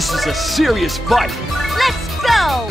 This is a serious fight. Let's go!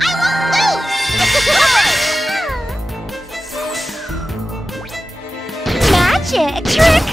I won't lose! Magic! Trick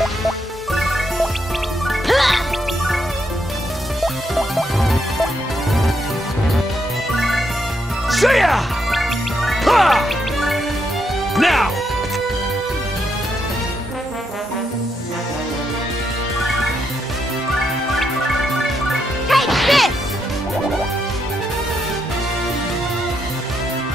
you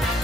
아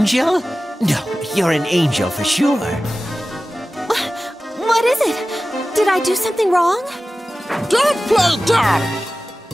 angel? No, you're an angel for sure. What is it? Did I do something wrong? Don't play dumb!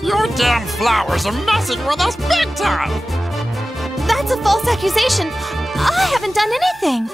Your damn flowers are messing with us big time! That's a false accusation. I haven't done anything.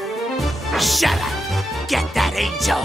Shut up! Get that angel!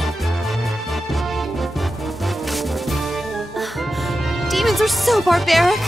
Demons are so barbaric.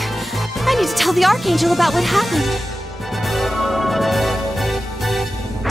I need to tell the Archangel about what happened.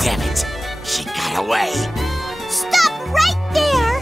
Damn it! She got away! Stop right there!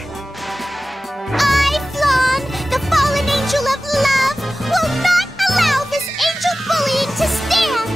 I, Flonne, the fallen angel of love, will not allow this angel bullying to stand!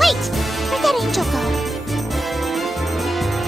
Wait! Where'd that angel go?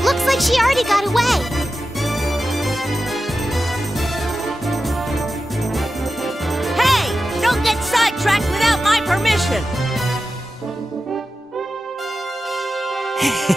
Looks like she already got away.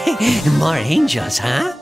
More angels, huh?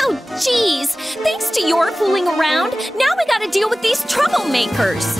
Oh, jeez! Thanks to your fooling around, now we gotta deal with these troublemakers!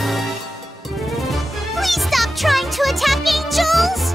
Please stop trying to attack angels!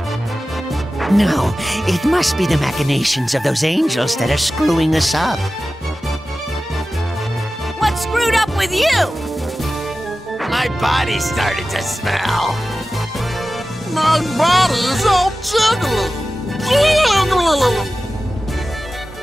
No, it must be the machinations of those angels that are screwing us up. What screwed up with you? My body started to smell. My body is all Jiggling.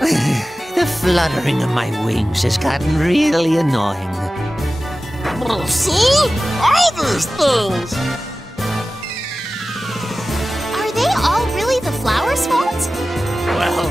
The fluttering of my wings has gotten really annoying. See? All these things! Are they all really the flowers' fault? Well,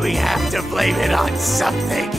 we have to blame it on something.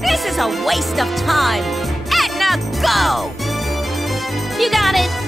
This is a waste of time! Etna, go! You got it!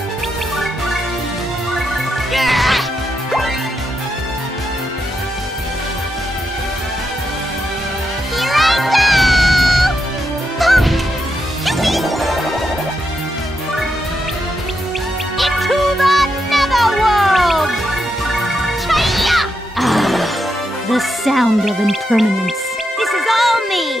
Sound of impermanence. This is all me!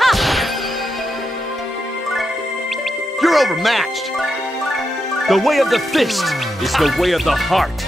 Ha! You're overmatched. The way of the fist is the way of the heart.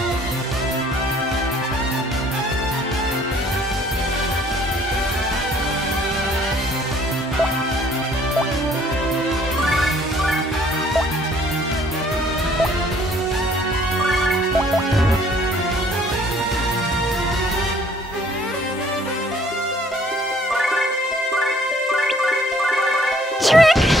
Trick!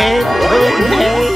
I can't contain.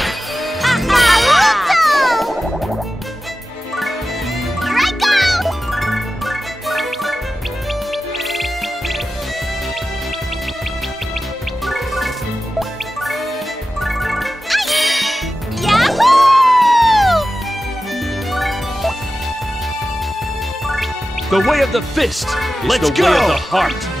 the fist. Let's the go. Way of the heart.